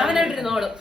അവനോട്ടിരുന്നോളും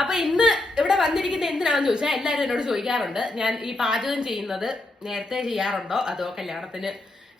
അപ്പൊ ഇന്ന് ഇവിടെ വന്നിരിക്കുന്ന എന്തിനാണെന്ന് ചോദിച്ചാൽ എല്ലാരും എന്നോട് ചോദിക്കാറുണ്ട്. ഞാൻ ഈ പാചകം ചെയ്യുന്നത് നേരത്തെ ചെയ്യാറുണ്ടോ? അതോ കല്യാണത്തിന്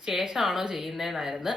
ശേഷമാണോ ചെയ്യുന്നതെന്നായിരുന്നു.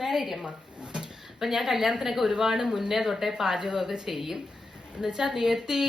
നേരെ അമ്മ. അപ്പൊ ഞാൻ കല്യാണത്തിനൊക്കെ ഒരുപാട് മുന്നേ തൊട്ടേ പാചകമൊക്കെ ചെയ്യും. എന്ന് വെച്ചാൽ നേരത്തെ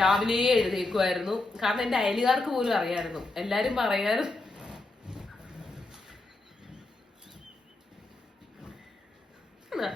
രാവിലെ എഴുതേക്കുമായിരുന്നു കാരണം എന്റെ അയലുകാർക്ക് പോലും അറിയായിരുന്നു. എല്ലാരും പറയാറും. ഇത്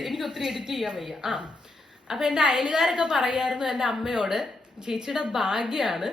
എനിക്ക് ഒത്തിരി എഡിറ്റ് ചെയ്യാൻ വയ്യ ആ അപ്പൊ എന്റെ അയലുകാരൊക്കെ പറയായിരുന്നു എന്റെ അമ്മയോട് ചേച്ചിയുടെ ഭാഗ്യാണ്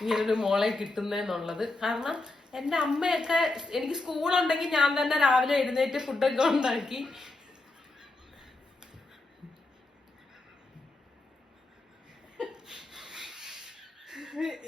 ഇങ്ങനൊരു മോളെ കിട്ടുന്നതെന്നുള്ളത് കാരണം എന്റെ അമ്മയൊക്കെ എനിക്ക് സ്കൂളുണ്ടെങ്കിൽ ഞാൻ തന്നെ രാവിലെ എഴുന്നേറ്റ് ഫുഡൊക്കെ ഉണ്ടാക്കി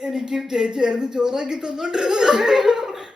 എനിക്കും ചേച്ചിയായിരുന്നു ചോറാക്കി തന്നോണ്ടിരുന്നത്.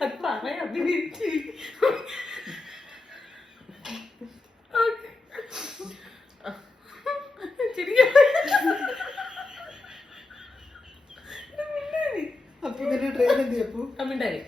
അത് പറയാം. Okay. ചിരിക്കാൻ അപ്പൊ പിന്നെ ട്രെയിൻ എന്ത് ചെയ്യപ്പോ അമ്മിണ്ടായി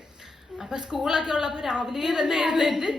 അപ്പൊ സ്കൂളൊക്കെ ഉള്ളപ്പോ രാവിലെ തന്നെ എഴുന്നേറ്റ്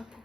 അപ്പൊ.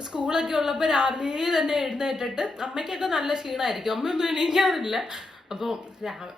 സ്കൂളൊക്കെ ഉള്ളപ്പോ രാവിലെ തന്നെ എഴുന്നേറ്റിട്ട് അമ്മയ്ക്കൊക്കെ നല്ല ക്ഷീണമായിരിക്കും അമ്മയൊന്നും എണീക്കാറില്ല. അപ്പൊ രാ-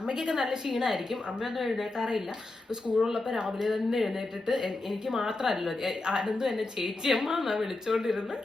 അമ്മയ്ക്കൊക്കെ നല്ല ക്ഷീണമായിരിക്കും അമ്മയൊന്നും എഴുന്നേക്കാറില്ല അപ്പൊ സ്കൂളുള്ളപ്പോ രാവിലെ തന്നെ എഴുന്നേറ്റിട്ട് എനിക്ക് മാത്രമല്ലോ ആനന്ദും എന്നെ ചേച്ചിയമ്മ എന്നാ വിളിച്ചോണ്ടിരുന്ന്.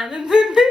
അനന്തന്റെ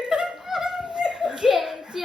ചേച്ചി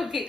ഓക്കെ.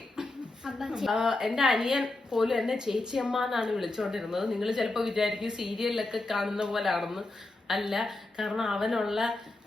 എന്റെ അനിയൻ പോലും എന്നെ ചേച്ചിയമ്മ എന്നാണ് വിളിച്ചോണ്ടിരുന്നത്. നിങ്ങൾ ചിലപ്പോ വിചാരിക്കും സീരിയലിലൊക്കെ കാണുന്ന പോലാണെന്ന് അല്ല. കാരണം അവനുള്ള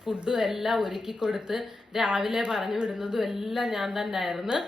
ഫുഡും എല്ലാം ഒരുക്കി കൊടുത്ത് രാവിലെ പറഞ്ഞു വിടുന്നതും എല്ലാം ഞാൻ തന്നെ ആയിരുന്നു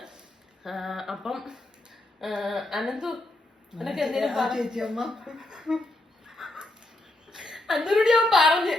അപ്പം അനന്തു അനക്ക് എന്തെങ്കിലും ആ ചേച്ചി അമ്മ. അന്നോട് ഞാൻ പറഞ്ഞു.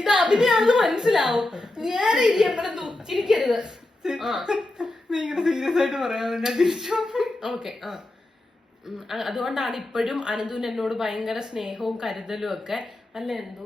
ഇത് അഭിനയാണെന്ന് മനസ്സിലാവും. നേരെ ഇരി അനന്തു ചിരിക്കരുത്. ആ. സീരിയസ് ആയിട്ട് പറയാൻ ഞാൻ തിരിച്ചു ഓക്കെ ആ. അതുകൊണ്ടാണ് ഇപ്പോഴും അനന്തുവിന് എന്നോട് ഭയങ്കര സ്നേഹവും കരുതലും ഒക്കെ. അല്ല എന്തു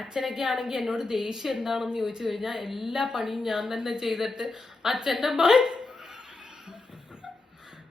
അച്ഛനൊക്കെ ആണെങ്കിൽ എന്നോട് ദേഷ്യം എന്താണെന്ന് ചോദിച്ചു കഴിഞ്ഞാൽ എല്ലാ പണിയും ഞാൻ തന്നെ ചെയ്തിട്ട് അച്ഛന്റെ ഭാര്യ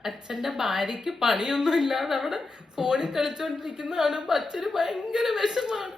അച്ഛന്റെ ഭാര്യക്ക് പണിയൊന്നും ഇല്ലാതെ അവിടെ ഫോണിൽ കളിച്ചോണ്ടിരിക്കുന്നതാണ്. അച്ഛന് ഭയങ്കര വിഷമാണ്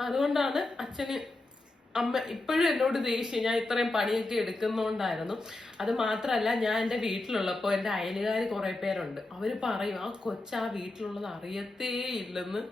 അതുകൊണ്ടാണ് അച്ഛന് അമ്മ ഇപ്പോഴും എന്നോട് ദേഷ്യം ഞാൻ ഇത്രയും പണിയൊക്കെ എടുക്കുന്നോണ്ടായിരുന്നു. അത് മാത്രമല്ല ഞാൻ എന്റെ വീട്ടിലുള്ളപ്പോൾ എന്റെ അയലുകാർ കുറെ പേരുണ്ട്. അവർ പറയും ആ കൊച്ചു ആ വീട്ടിലുള്ളത് അറിയത്തേ ഇല്ലെന്ന്.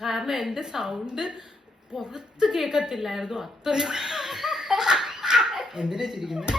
കാരണം എന്റെ സൗണ്ട് പുറത്ത് കേൾക്കത്തില്ലായിരുന്നു അത്രയും എന്തിനാ ചിരിക്കുന്നത്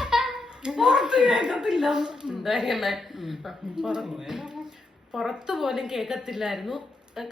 പുറത്ത് കേക്കത്തില്ല. എന്തായാലേ പുറത്ത് പോലും കേക്കത്തില്ലായിരുന്നു.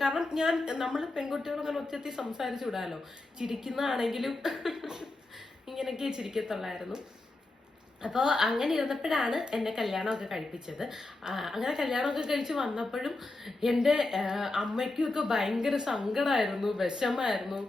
കാരണം ഞാൻ നമ്മൾ പെൺകുട്ടികൾ അങ്ങനെ ഒറ്റത്തി സംസാരിച്ചു വിടാലോ? ചിരിക്കുന്നതാണെങ്കിലും ഇങ്ങനെയൊക്കെ ചിരിക്കത്തുള്ളായിരുന്നു. അപ്പോൾ അങ്ങനെ ഇരുന്നപ്പോഴാണ് എന്നെ കല്യാണമൊക്കെ കഴിപ്പിച്ചത്. അങ്ങനെ കല്യാണമൊക്കെ കഴിച്ച് വന്നപ്പോഴും എന്റെ അമ്മയ്ക്കും ഒക്കെ ഭയങ്കര സങ്കടമായിരുന്നു വിഷമായിരുന്നു.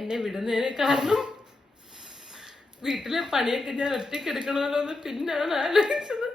എന്നെ വിടുന്നതിന് കാരണം വീട്ടിലെ പണിയൊക്കെ ഞാൻ ഒറ്റയ്ക്ക് എടുക്കണമല്ലോ എന്ന് പിന്നാണ് ആലോചിച്ചത്.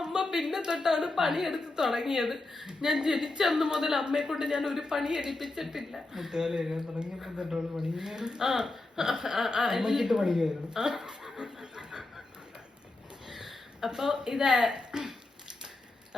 അമ്മ പിന്നെ തൊട്ടാണ് പണിയെടുത്ത് തുടങ്ങിയത്. ഞാൻ ജനിച്ചന്ന് മുതൽ അമ്മയെ കൊണ്ട് ഞാൻ ഒരു പണി എടുപ്പിച്ചിട്ടില്ല. അപ്പൊ ഇതാ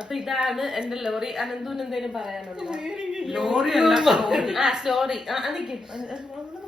അപ്പൊ ഇതാണ് എന്റെ ലോറി. അനന്തൂന് എന്തെങ്കിലും പറയാനുള്ളത് ലോറി. ആ സ്റ്റോറി ആ നിക്ക്. പറയുന്നത് ആ പറ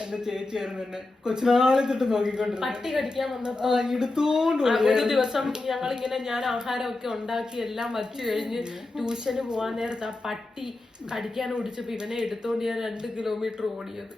എന്റെ ചേച്ചിയായിരുന്നു എന്നെ കൊച്ചുനാളെ തൊട്ട് നോക്കിക്കൊണ്ടിരുന്നു പട്ടി കടിക്കാൻ വന്നപ്പോ എടുത്തോണ്ട് ഒരു ദിവസം ഞങ്ങൾ ഇങ്ങനെ ഞാൻ ആഹാരമൊക്കെ ഉണ്ടാക്കി എല്ലാം വച്ചു കഴിഞ്ഞ് ട്യൂഷന് പോവാൻ നേരത്ത് ആ പട്ടി കടിക്കാൻ ഓടിച്ചപ്പോ ഇവനെ എടുത്തോണ്ട് ഞാൻ രണ്ട് കിലോമീറ്റർ ഓടിയത്.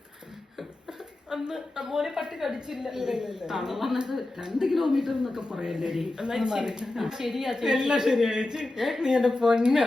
അന്ന് മോനെ പട്ടി കടിച്ചില്ല. രണ്ട് കിലോമീറ്റർ എന്നൊക്കെ പറയല്ലേ. ശരിയാ എല്ലാം ശരിയാ ചേച്ചി. നീ എന്റെ പൊന്ന?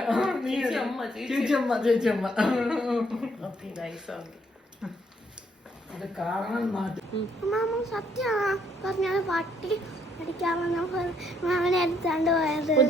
നീ ചേച്ചി അമ്മ, ചേച്ചി. ചേച്ചി അമ്മ ചേച്ചി അമ്മ. Okay, nice ആണ്. അത് കാണാൻ നാട്ടിൽ മാമ സത്യമാ പറഞ്ഞത് പട്ടി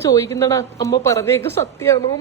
ചോദിക്കുന്നടാ അമ്മ പറഞ്ഞേക്ക് സത്യാണോ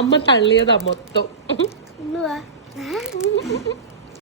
അമ്മ തള്ളിയതാ മൊത്തം